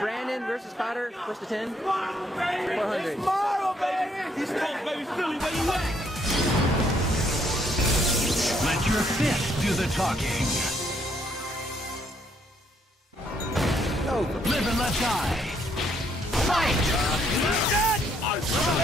Brandon versus Potter, first to 10. 400. Tomorrow, baby! East Coast, baby, Philly, where you at? Let your fist do the talking. Live and let die. Fight!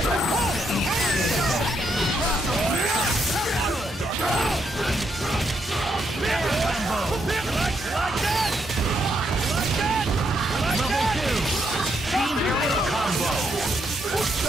Level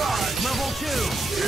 Level two. You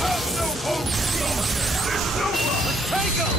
have no hope! Let's take him!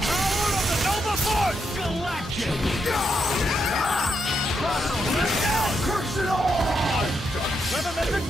Power of the Nova Force! Galactic! Curse it all!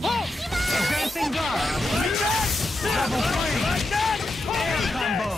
Pulse! Advancing guard! Level three! Like that! Air combo!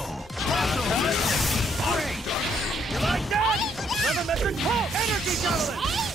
Pulse! Energy Javelin!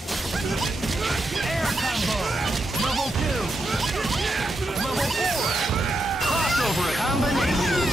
Air combo! Level two! Level four! Crossover combination!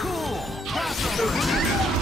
Cool! Crossover!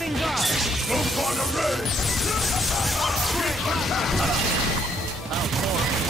Advancing guard!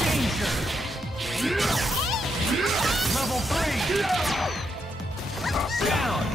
Danger! Level three! Down!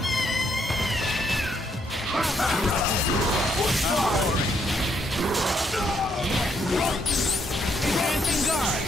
Advancing guard!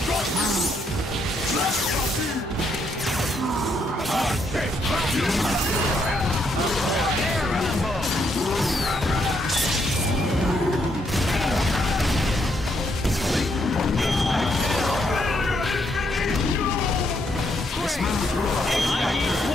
Hyper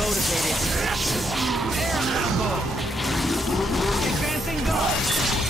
Motivated. Air combo! Advancing guard!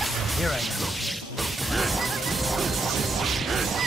Here I am.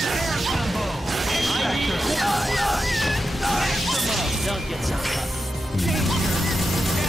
Air combo. Don't get so tough. Danger.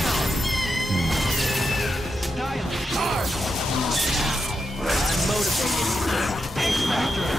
Down. Stylish. Hard. I'm motivated. X Factor.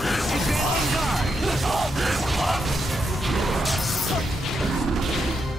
Advancing guard.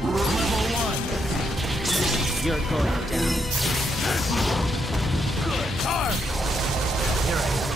Level one. You're going down. Good. Hard. Here I am.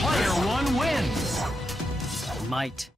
Player one wins. Might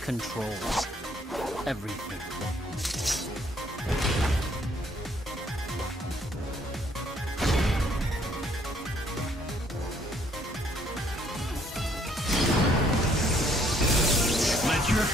controls everything.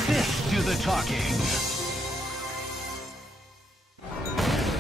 Your do the talking.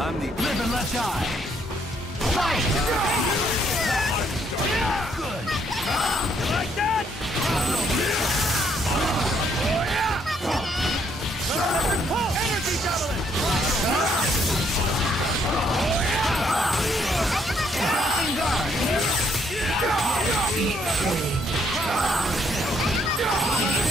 I'm the live and let die.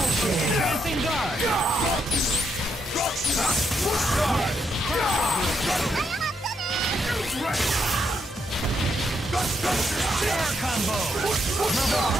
Advancing. Level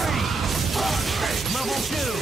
three. Level two.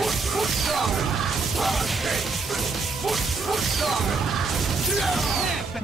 Snap.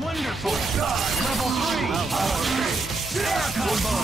Wonderful. Level three. Air combo.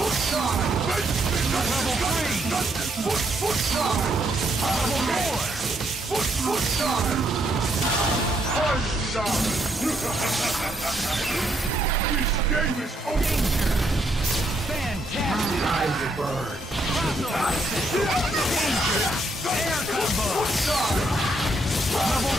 Level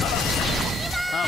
three.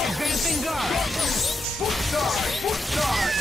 Advancing guard! Foot side! Foot side!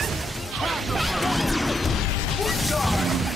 Foot side!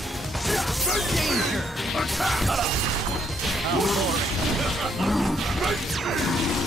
Danger! Attack!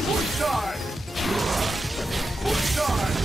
Foot side! Foot side!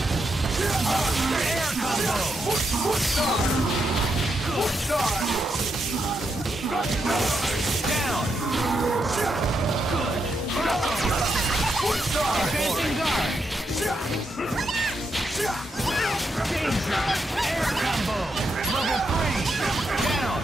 Air combo! Foot, foot! Foot side! Down! Side! Guard! Danger! Air combo! Level 3! Down!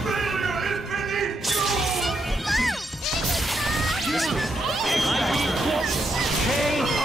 KO!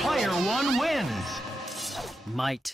Player 1 wins! Might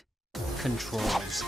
controls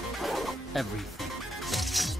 everything.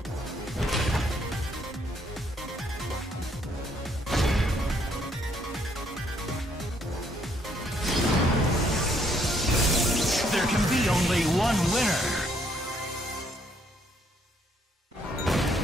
Only one winner.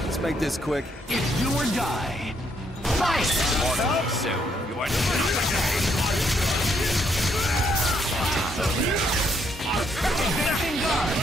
Let's make this quick. It's do or die. Fight! Advancing guard!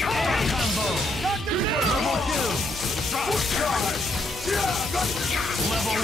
Air combo! Level 2! Level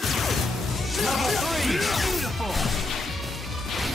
1! Level 3! Beautiful!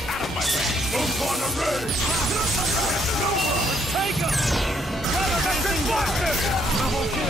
Out of my way. Move on a rage. Take him! Advancing guard! Level 2!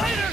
Later!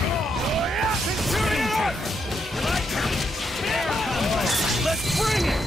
Let's bring it!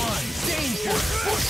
1! Danger! Foot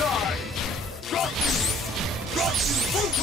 side! Drop! Drop! Foot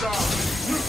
side!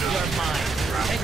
You're mine. Take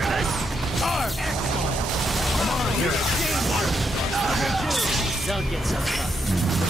get some fun.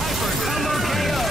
Hyper combo KO!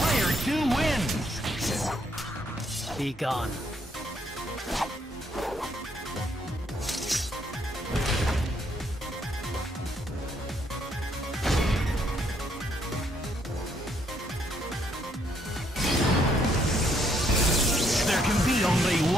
Player 2 wins! Be gone.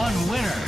One winner.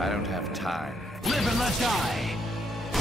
I don't have time. Live and let die.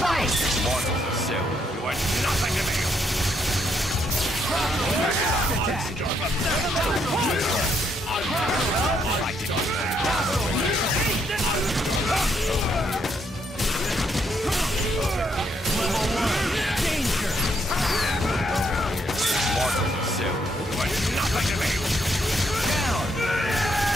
Fight! You are nothing to me. Attack!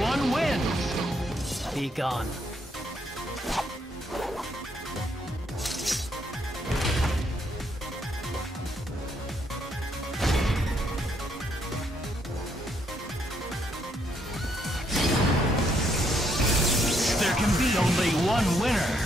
one wins. Be gone. There can be only one winner.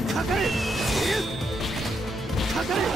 かかれかかれこ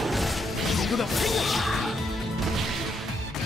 こだか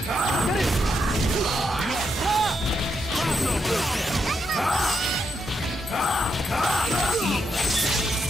かれ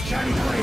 キャリコレ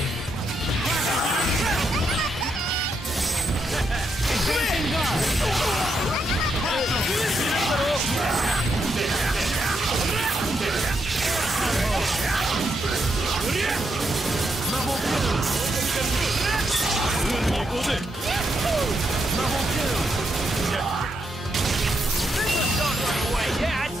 Advancing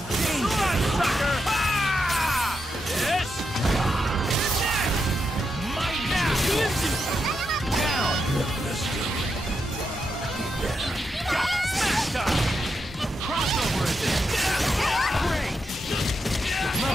guard. First attack. Eat shame.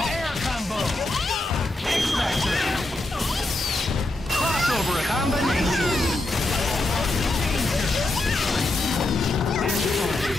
Air combo. X-Factor. Crossover combination. Level two.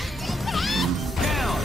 Down.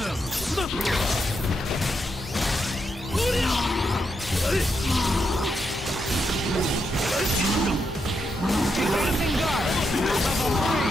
Awesome. Advancing guard. Level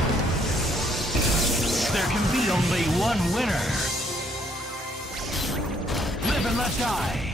There can be only one winner. Live and let die.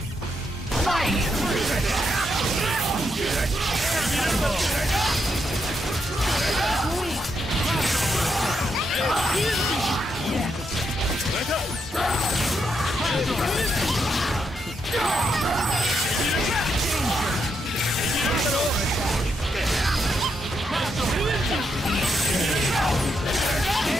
Fight!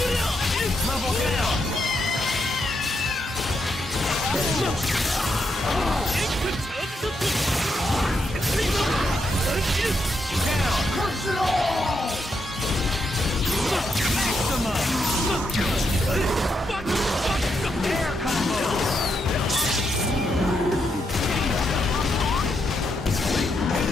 Level down.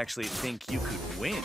Actually think you could win.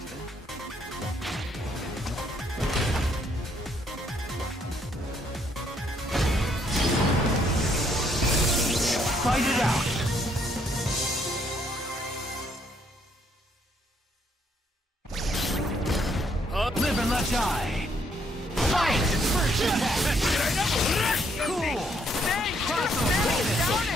Fight it out!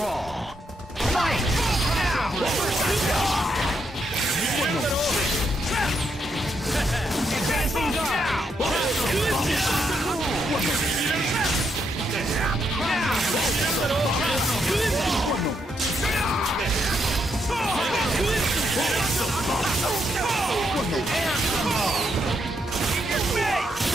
draw.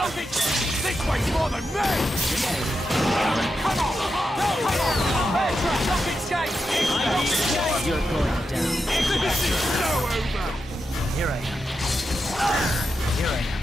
Track! Lock ways more than me! Come on! Come on! Air track! Escape! Lock escape! You're going down. This is so over! Here I am. Here I am.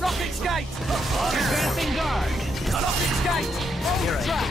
Lock escape! Advancing guard. Here I am. Track!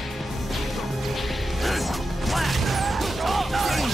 I'll tell you,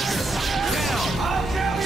you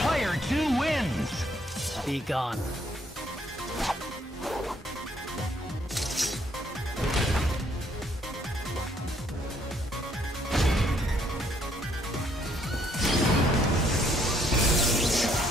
Player 2 wins. Be gone.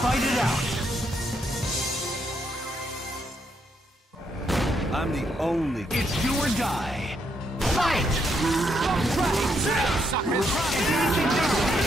Fight it out. I'm the only. It's do or die. Fight! Advancing guard.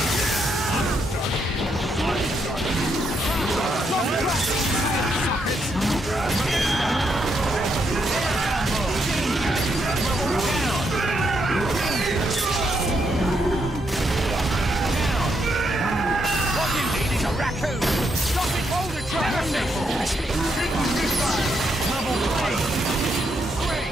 What you need is a raccoon! Stop it, hold it, Travis!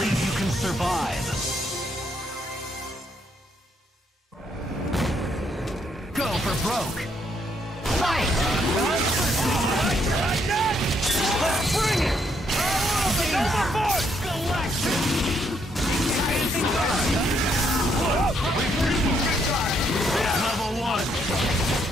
Believe you can survive. Go for broke. Fight! Let's bring it! Overboard! Galactic! Advancing guard. Level 1.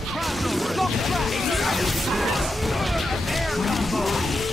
Crossover. Track! Air combo.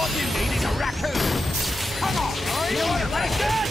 What you need is a raccoon! Come on! You want it like that?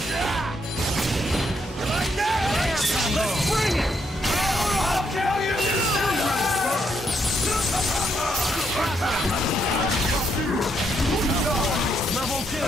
You like that? Let's bring it! I'll tell you Level 2!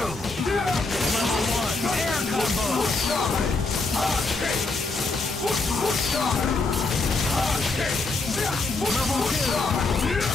Level 1! Air combo! Level 2!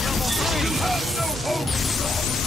Level 3!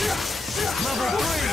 Yeah! Level three.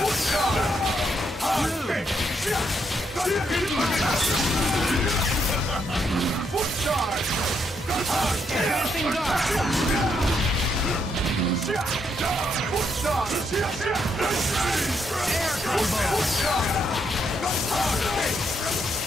Foot charge. Advancing guard. Foot charge. Air combo. Foot charge.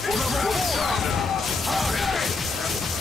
Level four.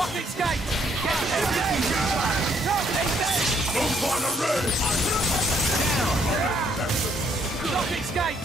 Yeah! Rocket skate! Get everything! Rocket skate! Move on the race! Rocket skate!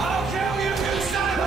I'll kill you, you son of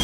a...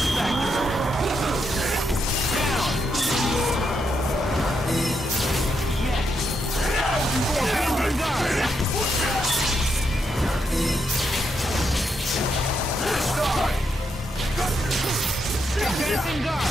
Advancing guard.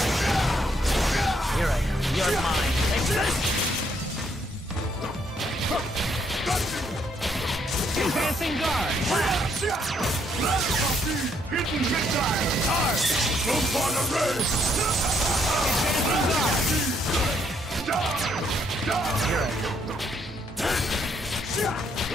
Here I am. You're mine. Take this. Advancing guard. Hidden missile! Time! Move on the race!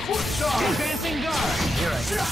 Foot Dive! Advancing guard. Here I am.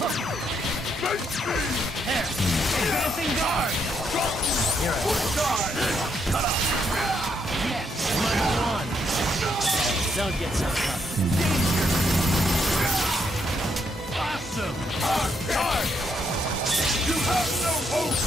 Face speed! Advancing guard. Foot Dive! Level one. Don't get so tough. Awesome. You have no hope!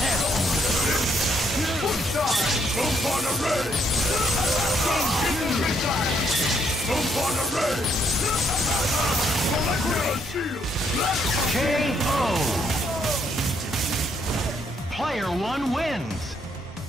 Foot Dive! Move on the race! Hidden missile! Move on race! Molecular shield! KO. Player one wins.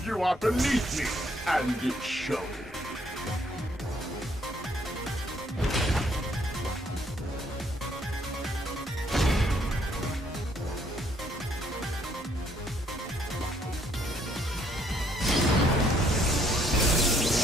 You are beneath me, and it shows.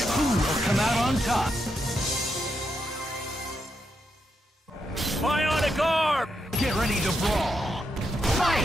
Who will come out on top? Ready to brawl. Fight!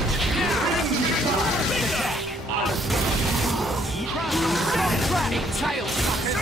Tail suckers!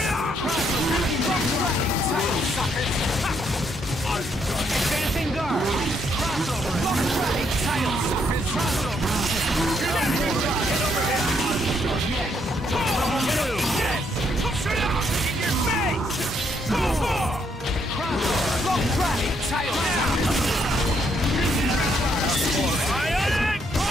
Tail suckers! Advancing guard. Rocket tail suckers!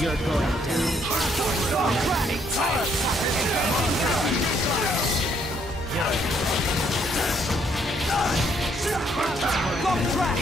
You're going down. Rock track!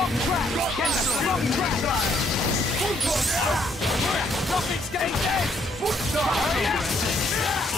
Long track! Long track! Rockets getting dead!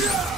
Air!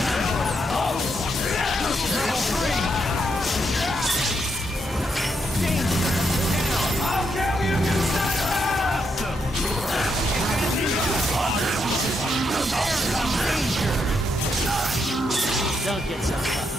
so tough.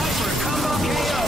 Hyper combo KO.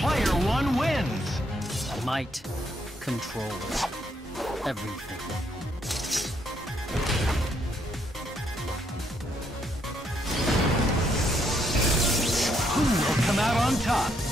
Player one wins. Might controls everything. Who will come out on top?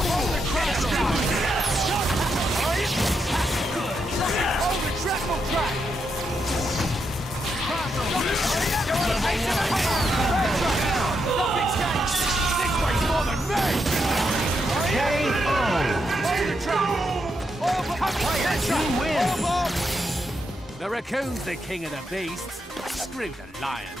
The king of the beasts. Screw the lion.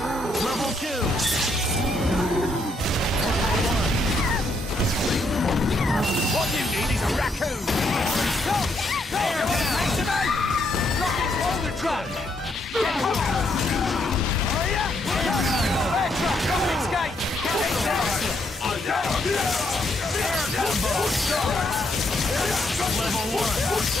This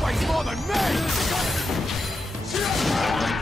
way's more than me!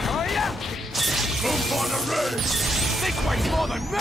Oh yeah! Move on! This way's more than me!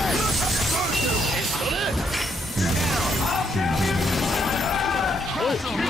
Move on the race!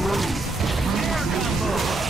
Foot Dive!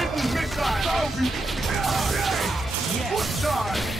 Hidden missile! Move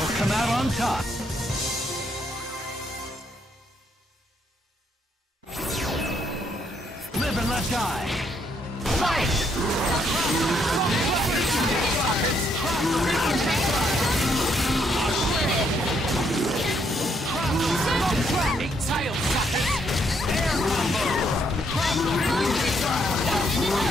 will come out on top? Live and let die.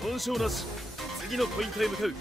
損傷なし。次のポイントへ向かう。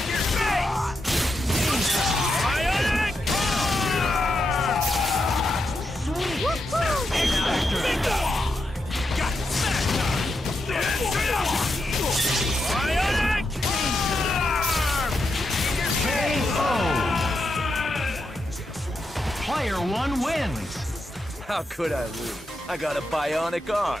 How could I lose? I got a bionic arm.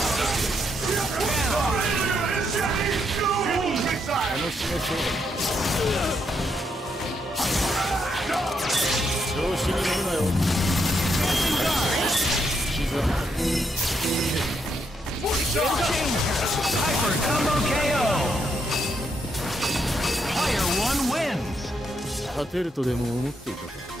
るとでも思っていたか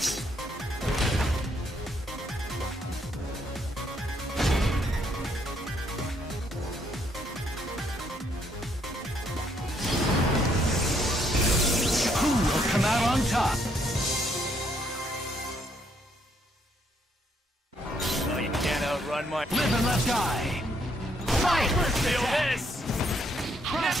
Who will come out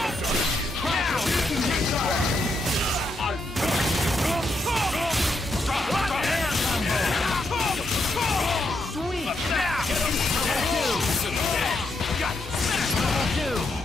on top?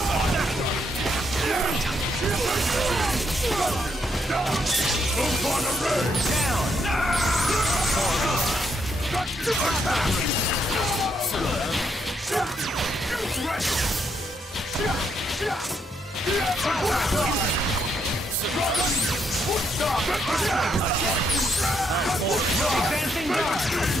Advancing guard!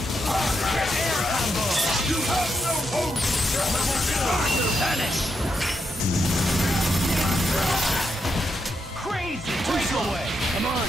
Crazy breakaway! Come on!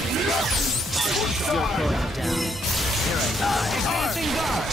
Advancing guard!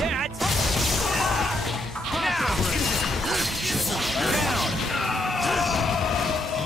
That! Down!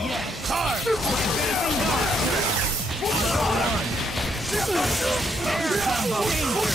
Yes! Hard! Advancing guard! Level one! Air combo danger!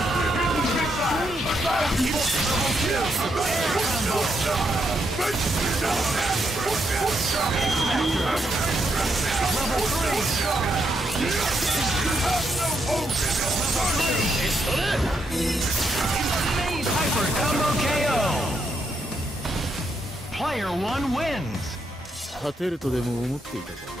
勝てるとでも思っていたか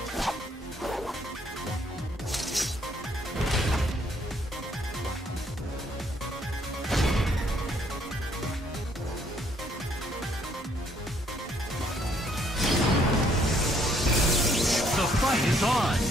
is on!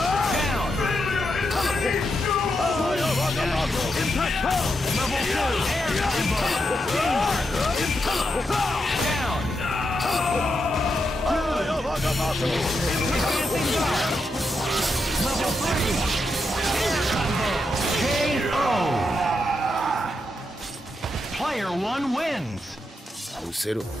cero.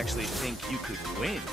Actually think you could win?